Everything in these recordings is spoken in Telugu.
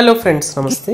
హలో ఫ్రెండ్స్ నమస్తే.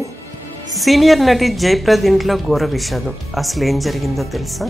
సీనియర్ నటి జయప్రద్ ఇంట్లో ఘోర విషాదం. అసలు ఏం జరిగిందో తెలుసా?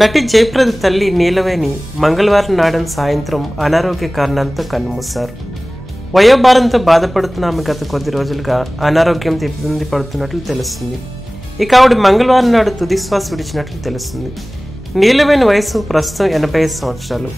నటి జయప్రద్ తల్లి నీలవేణి మంగళవారం నాడని సాయంత్రం అనారోగ్య కారణాలతో కన్నుమూశారు. వయోభారంతో బాధపడుతున్న ఆమె గత కొద్ది రోజులుగా అనారోగ్యంతో ఇబ్బంది పడుతున్నట్లు తెలుస్తుంది. ఇక ఆవిడ మంగళవారం నాడు తుదిశ్వాస విడిచినట్లు తెలుస్తుంది. నీలవేణి వయసు ప్రస్తుతం ఎనభై ఐదు సంవత్సరాలు.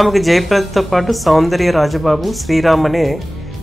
ఆమెకు జయప్రద్తో పాటు సౌందర్య రాజబాబు శ్రీరామ్ అనే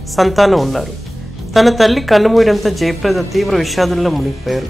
సంతానం ఉన్నారు. తన తల్లి కన్నుమూయడంతో జయప్రద తీవ్ర విషాదంలో మునిగిపోయారు.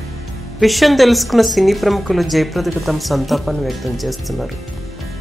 విషయం తెలుసుకున్న సినీ ప్రముఖులు జయప్రదకు తమ సంతాపాన్ని వ్యక్తం చేస్తున్నారు.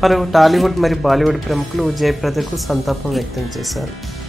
మరో టాలీవుడ్ మరియు బాలీవుడ్ ప్రముఖులు జయప్రదకు సంతాపం వ్యక్తం చేశారు.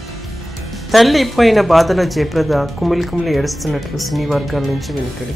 తల్లి పోయిన బాధలో జయప్రద కుమిలి కుమిలి ఏడుస్తున్నట్లు సినీ వర్గాల నుంచి వెనుకడి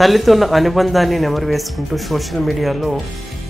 తల్లితో ఉన్న అనుబంధాన్ని నెమరు వేసుకుంటూ సోషల్ మీడియాలో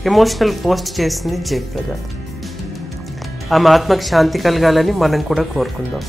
ఎమోషనల్ పోస్ట్ చేసింది జయప్రద. ఆమె ఆత్మకు శాంతి కలగాలని మనం కూడా కోరుకుందాం.